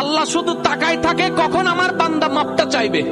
আল্লাহ শুধু তাকায় থাকে কখন আমার বান্দা মাপটা চাইবে?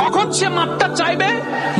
কখন সে মাপটা চাইবে?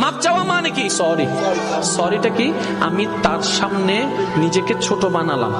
মাপ চাওয়া মানে কি? সরি সরিটা কি? আমি তার সামনে নিজেকে ছোট বানালাম।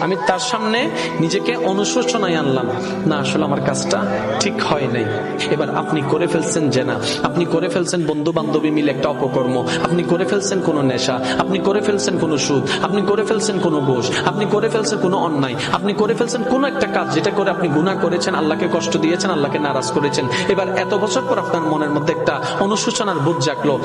আমি তার সামনে নিজেকে অনুশোচনায় আনলাম। না, আসলে আমার কাজটা ঠিক হয় নাই। এবার আপনি করে ফেলছেন জেনা। আপনি করে ফেলছেন বন্ধু বান্ধবী মিলে একটা অপকর্ম। আপনি করে ফেলছেন কোনো নেশা। আপনি করে ফেলছেন কোনো সুদ। আপনি করে ফেলছেন কোনো ঘোষ। আপনি করে ফেলছেন কোনো অন্যায়। আপনি করে ফেলছেন কোনো একটা কাজ যেটা করে আপনি গুণা করেছেন, আল্লাহকে কষ্ট দিয়েছেন, আল্লাহকে নারাজ করেছেন। এবার এত বছর পর আপনার মনের মধ্যে একটা অনুশোচনার বোধ জাগলো।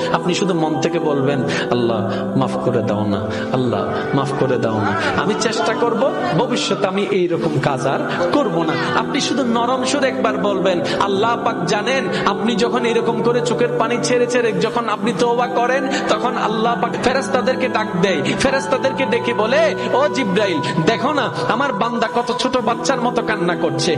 আপনি শুধু মন থেকে বলবেন, আল্লাহ, মাফ করে দাও না। আল্লাহ, মাফ করে দাও না। আমি চেষ্টা করব ভবিষ্যতে আমি এইরকম কাজ আর করব না। আপনি শুধু নরম সুরে একবার বলবেন, আল্লাহ পাক জানেন, আপনি যখন এরকম করে চোখের পানি ছেড়ে ছেড়ে যখন আপনি তোবা করেন, তখন আল্লাহ পাক ফেরেস্তাদেরকে ডাক দেয়। ফেরেস্তাদেরকে ডেকে বলে, ও জিব্রাইল, দেখো না, আমার বান্দা কত ছোট বাচ্চার মতো কান্না করছে।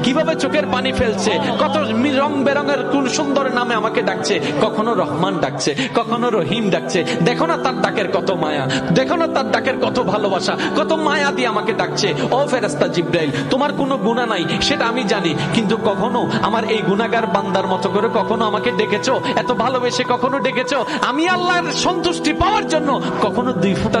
কীভাবে চোখের পানি ফেলছে? কত রং বেরঙের কোন সুন্দর নামে আমাকে ডাকছে। কখনো রহমান ডাকছে, কখনো রহিম ডাকছে। দেখো না তার ডাকের কত মায়া, দেখো না তার ডাকের কত ভালোবাসা, কত মায়া দিয়ে আমাকে ডাকছে, ও ফেরেস্তা জিব্রাইল, তোমার কোনো গুণা নাই, সেটা আমি জানি, কিন্তু কখনো আমার এই গুণাগার বান্দার মতো করে কখনো আমাকে ডেকেছো? এত ভালোবেসে কখনো ডেকেছো? আমি আল্লাহর সন্তুষ্টি পাওয়ার জন্য কখনো দুই ফুটা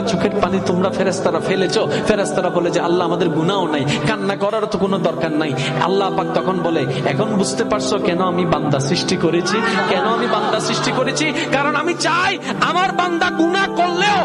চোখের পানি তোমরা ফেরেস্তারা ফেলেছো? ফেরেস্তারা বলে যে, আল্লাহ আমাদের গুণাও নাই, কান্না করার তো কোনো দরকার নাই। আল্লাহ পাক তখন বলে, এখন বুঝতে পারছ কেন আমি বান্দা সৃষ্টি করেছি? কেন আমি বান্দা সৃষ্টি করেছি? কারণ আমি চাই আমার বান্দা গুণা করলেও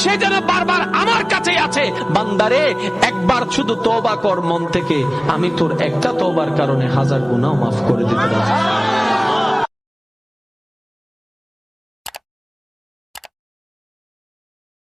সে যেন বারবার আমার কাছেই আছে। বান্দারে একবার শুধু তোবা কর মন থেকে। আমি তোর একটা তোবার কারণে হাজার গুণাও মাফ করে দিতে রাজি।